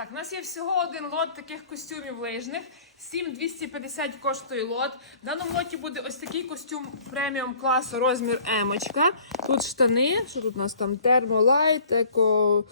Так, у нас є всього один лот таких костюмів лижних. 7250 коштує лот. В даному лоті буде ось такий костюм преміум класу, розмір емочка. Тут штани, що тут у нас там термолайт, еко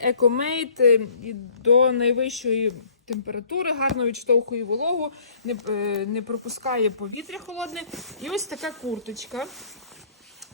екомейт е, і до найвищої температури, гарно відштовхує вологу, не, е, не пропускає повітря холодне. І ось така курточка.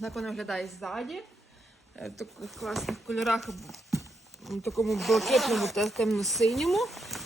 Так вона виглядає ззаді. Е, В класних кольорах такому блакитному та темно-синьому.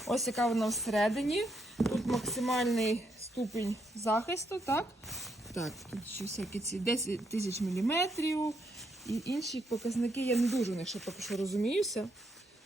Ось яка вона всередині. Тут максимальний ступінь захисту, так? Так, тут ще всякі ці 10 тисяч міліметрів і інші показники. Я не дуже в них ще поки що розуміюся.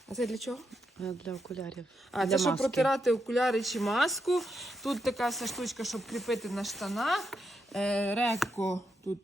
А це для чого? Е, Для окулярів. А, для це щоб маски. протирати окуляри чи маску. Тут така вся штучка, щоб кріпити на штанах. Е, реко тут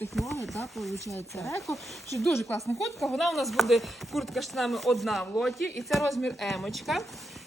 технологія, так, виходить, реко. Що дуже класна куртка. Вона у нас буде куртка штанами одна в лоті, і це розмір емочка.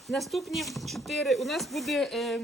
Наступні чотири. У нас буде. Е,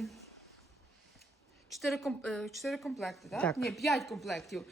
Чотири, е, чотири комплекти, так? Так. Ні, п'ять комплектів.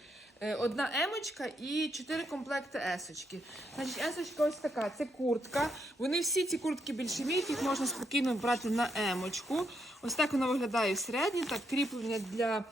Е, Одна емочка і чотири комплекти есочки. Значить, есочка ось така, це куртка. Вони всі ці куртки більшомірки, їх можна спокійно брати на емочку. Ось так вона виглядає всередині, так, кріплення для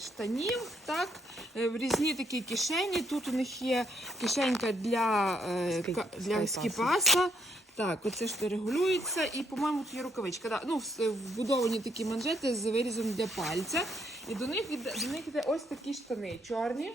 штанів, так, е, в різні такі кишені. Тут у них є кишенька для, е, ка- для скіпаса. Так, оце що регулюється, і, по-моєму, тут є рукавичка. Да. Ну, вбудовані такі манжети з вирізом для пальця. І до них іде, до них іде ось такі штани чорні.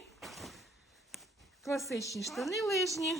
Класичні штани лижні.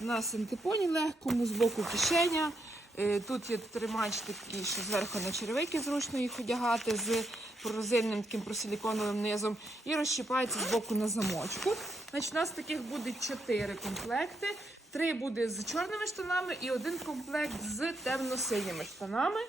На синтепоні легкому, з боку кишеня. Е, Тут є тримач такий, що зверху на черевики зручно їх одягати з прорезинним таким просиліконовим низом. І розщіпається з боку на замочку. Значить, у нас таких буде 4 комплекти. Три буде з чорними штанами і один комплект з темно-синіми штанами.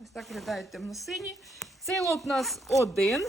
Ось так виглядають темно-сині. Цей лот у нас один.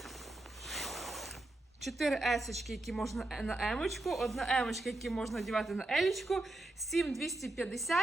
Чотири есочки, які можна е- на емочку, одна емочка, які можна одягати на елічку, 7250.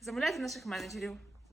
Замовляйте наших менеджерів.